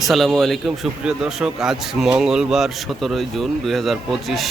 আসসালামু আলাইকুম, সুপ্রিয় দর্শক, আজ মঙ্গলবার সতেরোই জুন দুই হাজার পঁচিশ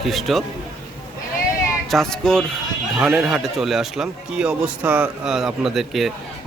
খ্রিস্ট। চাষকর ধানের হাটে চলে আসলাম। কি অবস্থা আপনাদেরকে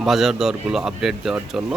বাজার দরগুলো আপডেট দেওয়ার জন্য?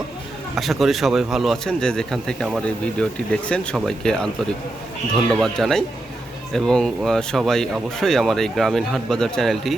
আশা করি সবাই ভালো আছেন, যে যেখান থেকে আমার এই ভিডিওটি দেখছেন, সবাইকে আন্তরিক ধন্যবাদ জানাই। এবং সবাই অবশ্যই আমার এই গ্রামীণ হাট বাজার চ্যানেলটি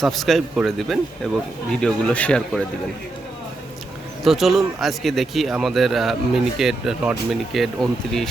সাবস্ক্রাইব করে দিবেন এবং ভিডিওগুলো শেয়ার করে দিবেন। তো চলুন আজকে দেখি আমাদের মিনিকেট রড মিনিকেট উনত্রিশ,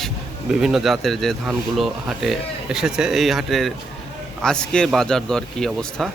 বিভিন্ন জাতের যে ধানগুলো হাটে এসেছে, এই হাটের আজকে বাজার দর কি অবস্থা?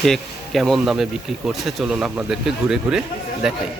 কে কেমন দামে বিক্রি করছে? চলুন আপনাদেরকে ঘুরে ঘুরে দেখাই।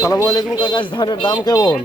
সালামু আলাইকুম, কাকা। ধানের দাম কেমন?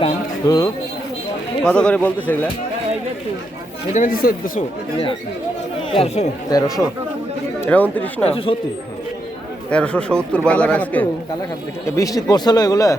দাম? হুম কত করে বলতেছে এগুলা? এটা বলছি চোদ্দশো। তেরোশো। তেরোশো? এটা উনত্রিশ না? সত্তর। তেরোশো সত্তর বাজার আজকে। বৃষ্টি পড়ছিল এগুলা?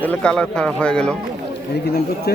এগুলো কালার খারাপ হয়ে গেল। এই কি দাম করছে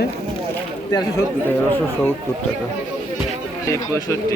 তেরোশো সত্তর। তেরোশো সত্তর টাকা। পঁয়ষট্টি।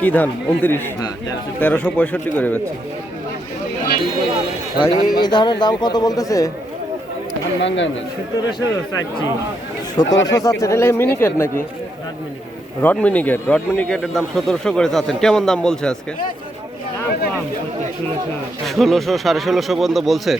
কি ধান? উনত্রিশ? হ্যাঁ তেরোশো। পঁয়ষট্টি করে বেচছে। এই- ধানের দাম কত বলতেছে? সতেরোশো চাচ্ছেন। এলে মিনিকেট নাকি? রড মিনিকেট রড মিনিকেটের দাম সতেরোশো করে চাচ্ছেন। কেমন দাম বলছে আজকে? ষোলোশো, সাড়ে ষোলোশো পর্যন্ত বলছে।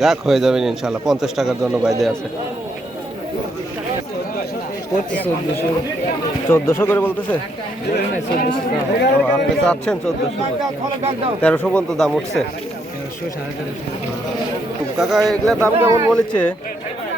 যাক, হয়ে যাবেন ইনশাল্লাহ পঞ্চাশ টাকার জন্য বাইরে আছে। চোদ্দশো করে বলতেছে? আপনি চাচ্ছেন চোদ্দোশো তেরোশো পর্যন্ত দাম উঠছে। কাকা এগুলোর দাম কেমন বলেছে?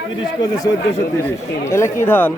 তিরিশ করে চোদ্দশো তিরিশ। এলে কি ধান?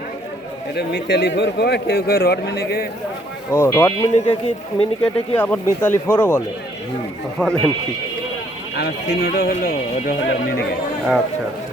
এটা মিতালি ফোর কয় কেউ কেউ রড মিনিকে। ও রড মিনিকে কি মিনিকেটে কি আবার মিতালি ফোরও বলে? বলেন কি? আমার তিনোটা হলো ওটা হলো মিনিকে। আচ্ছা আচ্ছা।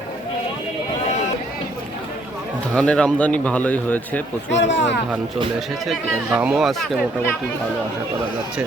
ধানের আমদানি ভালোই হয়েছে প্রচুর ধান চলে এসেছে দামও আজকে মোটামুটি ভালো আশা করা যাচ্ছে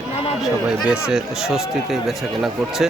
সবাই বেছে স্বস্তিতেই বেচা কেনা করছে।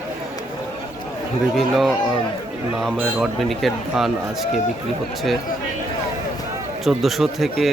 বিভিন্ন আহ, নামের রড মিনিকেট ধান আজকে বিক্রি হচ্ছে। চোদ্দোশো থেকে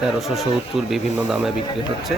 তেরোশো সত্তর বিভিন্ন দামে বিক্রি হচ্ছে।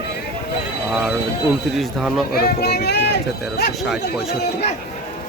আর উনত্রিশ ধানও ওরকমও বিক্রি হচ্ছে তেরোশো ষাট পঁয়ষট্টি।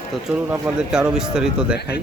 তো চলুন আপনাদেরকে আরও বিস্তারিত দেখাই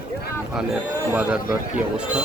ধানের বাজার দর কী অবস্থা।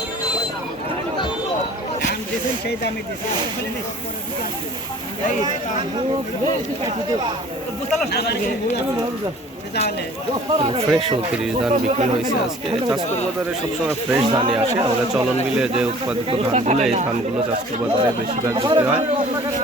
ফ্রেশ উনত্রিশ ধান বিক্রি হয়েছে আজকে। চাষকর বাজারে সবসময় ফ্রেশ ধানই আসে। আমাদের চলন বিলে যে উৎপাদিত ধানগুলো, এই ধানগুলো চাষকর বাজারে বেশিরভাগ বিক্রি হয়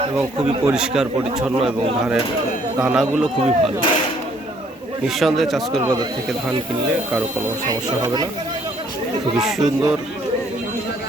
এবং খুবই পরিষ্কার, পরিচ্ছন্ন এবং ধানের দানাগুলো খুবই ভালো। নিঃসন্দেহে চাষকর বাজার থেকে ধান কিনলে কারও কোনো সমস্যা হবে না। খুবই সুন্দর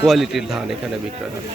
কোয়ালিটির ধান এখানে বিক্রয় হয়।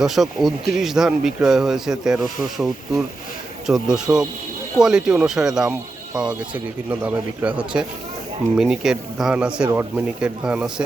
দশক উনত্রিশ ধান বিক্রয় হয়েছে তেরোশো সত্তর চোদ্দোশো কোয়ালিটি অনুসারে দাম পাওয়া গেছে বিভিন্ন দামে বিক্রয় হচ্ছে। মিনিকেট ধান আছে রড মিনিকেট ধান আছে।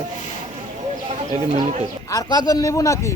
এটা মিনিকে আর কজন নেব নাকি?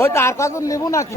ওই তো আর কজন নেব নাকি?